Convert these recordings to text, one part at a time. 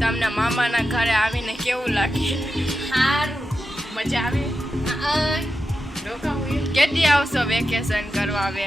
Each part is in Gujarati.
તમને મામાના ઘરે આવીને કેવું લાગે? સારું મજા આવે? કેટલી આવશો વેકેશન કરવા હવે?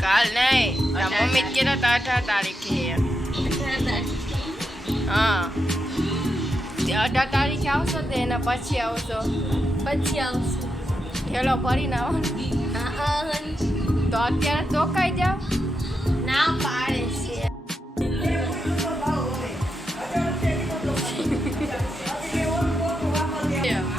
કાલ. નહીં? મમ્મી કીધું તો અઢાર તારીખે. હા. તે અઢાર તારીખે આવશો તો એના પછી આવશો? પછી આવશો. ઠેલો ભરીને આવવાનું તો અત્યારે ચોકાઈ જાવ ના પાડે.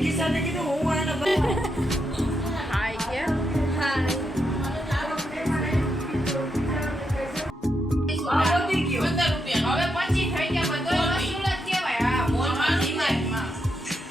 જય કિશને કીધું હું આને હાય કે હાય આ વધી ગયું. હવે પછી થઈ ગયા બધો હા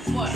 બોલ.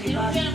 મારી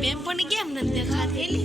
બેનપણી કેમ નથી દેખાતી?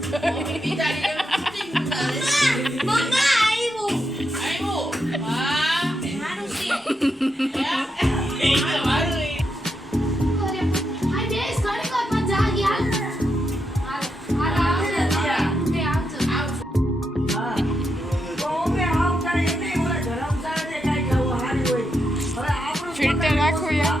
ફિલ્ટર રાખો યાર.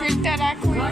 ફિલ્ટર હોય.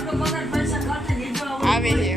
આવે છે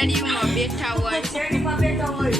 શેરીઓમાં બેઠા હોય. શેરડીમાં બેઠા હોય.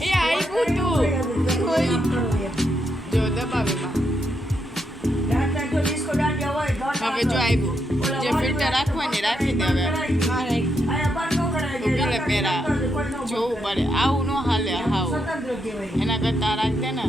એ આવ્યું તું. હોય. જો દબાવે હવે જો. આવ્યું જે ફિલ્ટર રાખવાની રાખી દે હવે. અહીંયા બાર ન કરાય. તો પેલે ન જોવું પડે. આવું ન હાલે હાવ. એના કરતા રાખ દે ને.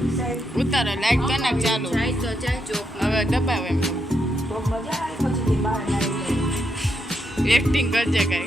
પીસાય. ઉતારો લાઈક કર નાખ ચાલુ. હવે દબાવે એમ. તો મજા આવે પછી એક્ટિંગ કરજે કઈ.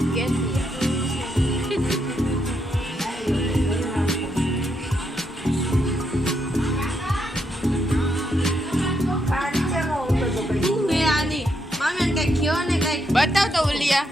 બતાવ તો ઉલિયા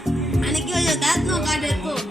આને. કયો દાંત નો કાઢે તો.